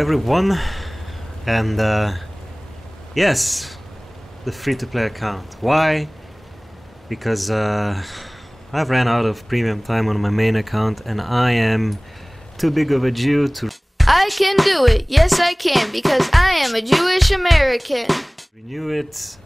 Everyone, and uh, yes, the free-to-play account. Why? Because uh, I've ran out of premium time on my main account, and I am too big of a Jew to I can do it. Yes, I can because I am a Jewish American. renew it,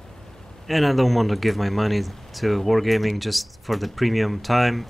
and I don't want to give my money to wargaming just for the premium time,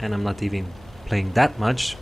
and I'm not even playing that much.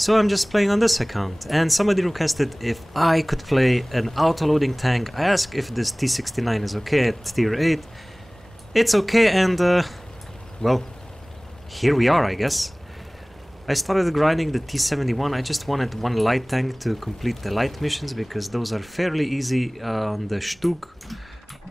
So I'm just playing on this account, and somebody requested if I could play an auto-loading tank. I asked if this T69 is okay at tier 8. It's okay, and uh, well, here we are, I guess. I started grinding the T71. I just wanted one light tank to complete the light missions because those are fairly easy on the Stug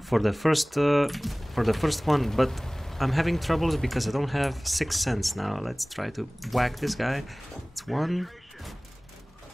for the first uh, for the first one. But I'm having troubles because I don't have sixth sense now. Let's try to whack this guy. It's one,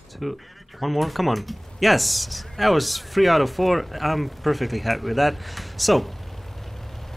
two, one more. Come on. Yes, that was three out of four. I'm perfectly happy with that. So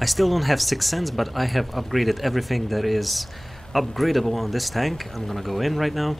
I still don't have sixth sense, but I have upgraded everything that is upgradable on this tank. I'm gonna go in right now,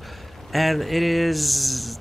and it is.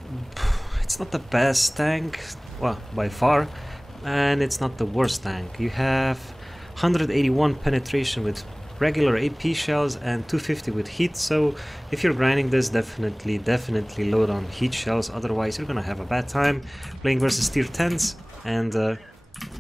It's not the best tank, well, by far, and it's not the worst tank. You have 181 penetration with regular AP shells and 250 with heat. So if you're grinding this, definitely, definitely load on heat shells. Otherwise, you're gonna have a bad time playing versus tier 10s and uh,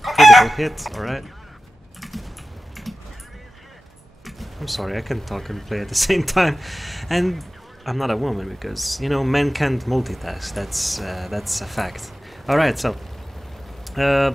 critical hit. All right. I'm sorry, I can talk and play at the same time, and I'm not a woman because you know men can't multitask. That's uh, that's a fact. All right, so uh,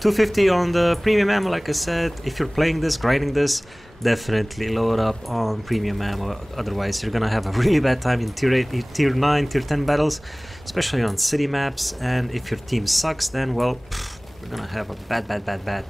250 on the premium ammo. Like I said, if you're playing this, grinding this, definitely load up on premium ammo. Otherwise, you're gonna have a really bad time in tier 8, tier 9, tier 10 battles, especially on city maps. And if your team sucks, then well, pff, you're gonna have a bad, bad, bad, bad,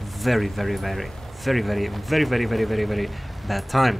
very, very, very very, very, very, very, very, very, very bad time.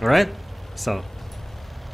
Alright? So,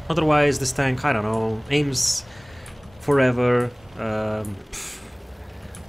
otherwise, this tank, I don't know, aims forever, um,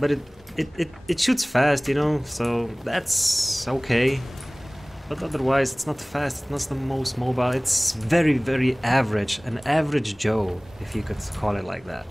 but it, it, it, it shoots fast, you know, so that's okay. But otherwise, it's not fast, it's not the most mobile, it's very, very average, an average Joe, if you could call it like that.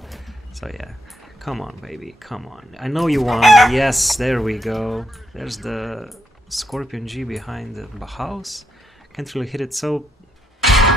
So yeah. Come on, baby, come on. I know you want. Yes, there we go. There's the Scorpion G behind the house. Can't really hit it, so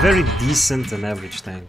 very decent and average tank.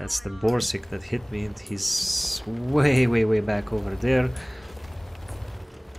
That's the Borsig that hit me, and he's way, way, way back over there.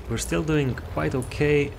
We're still doing quite okay,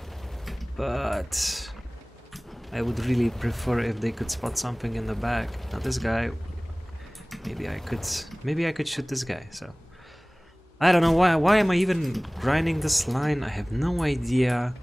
but I would really prefer if they could spot something in the back. Now this guy, maybe I could, maybe I could shoot this guy. So I don't know why. Why am I even grinding this line? I have no idea.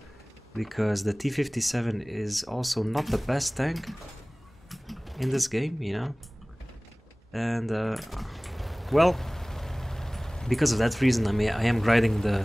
Because the T-57 is also not the best tank in this game, you know. And uh, well, because of that reason, I mean, I am grinding the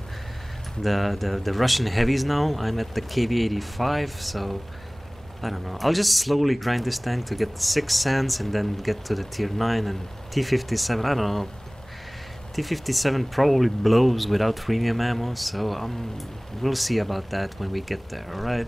the the, the Russian heavies now. I'm at the KV-85, so I don't know. I'll just slowly grind this tank to get sixth sense and then get to the tier 9 and T-57. I don't know. T-57 probably blows without premium ammo, so um, we'll see about that when we get there, alright?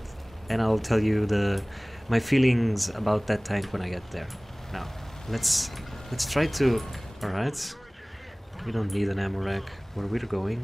And I'll tell you the my feelings about that tank when I get there. Now, let's let's try to... Alright. We don't need an ammo rack where we're going.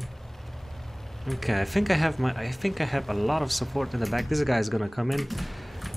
Okay, I think I have my I think I have a lot of support in the back. This guy is gonna come in.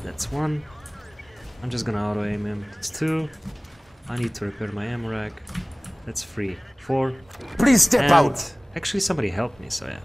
That's one. I'm just gonna auto aim him. That's two. I need to repair my ammo rack. That's three. Four. Please step and out. Actually, somebody helped me, so yeah.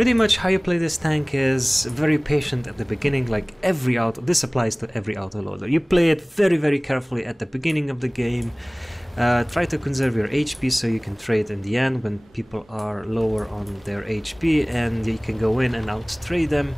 Pretty much how you play this tank is very patient at the beginning, like every auto. This applies to every autoloader. You play it very, very carefully at the beginning of the game. Uh, try to conserve your HP so you can trade in the end when people are lower on their HP and you can go in and out trade them.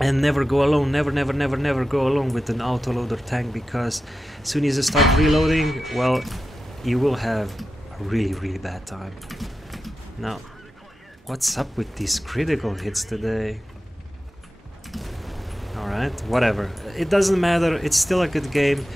And never go alone, never, never, never, never go alone with an autoloader tank because as soon as you start reloading, well, you will have a really, really bad time. Now, what's up with these critical hits today? Alright, whatever. It doesn't matter, it's still a good game.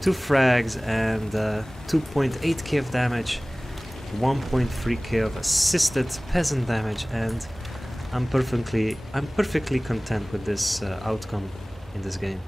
Two frags and uh, 2.8k of damage, 1.3k of assisted peasant damage, and I'm perfectly I'm perfectly content with this uh, outcome in this game.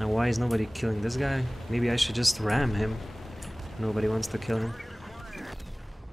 Now why is nobody killing this guy? Maybe I should just ram him. Nobody wants to kill him.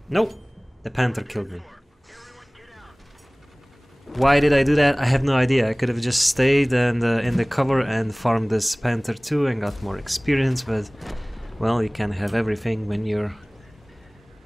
Nope! The panther killed me. Why did I do that? I have no idea. I could have just stayed and in the cover and farmed this panther too and got more experience, but well, you can have everything when you're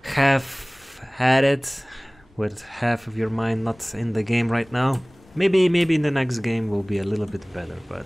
half had it with half of your mind not in the game right now. Maybe maybe in the next game will be a little bit better, but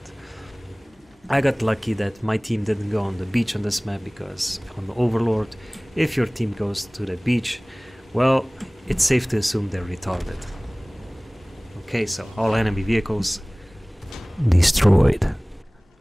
I got lucky that my team didn't go on the beach on this map because on the Overlord, if your team goes to the beach, well, it's safe to assume they're retarded. Okay, so all enemy vehicles destroyed.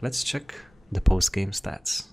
Let's check the post-game stats.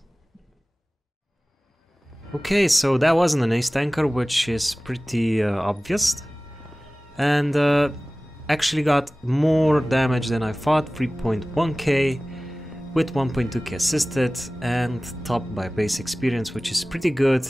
Okay, so that wasn't an ace tanker, which is pretty uh, obvious. And uh, actually got more damage than I thought, 3.1k with 1.2k assisted and topped by base experience, which is pretty good.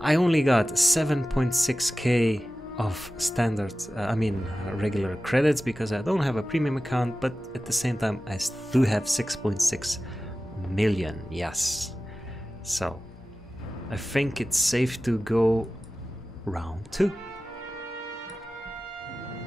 I only got 7.6k of standard, uh, I mean regular credits because I don't have a premium account, but at the same time I do have 6.6 million, yes. So I think it's safe to go round two.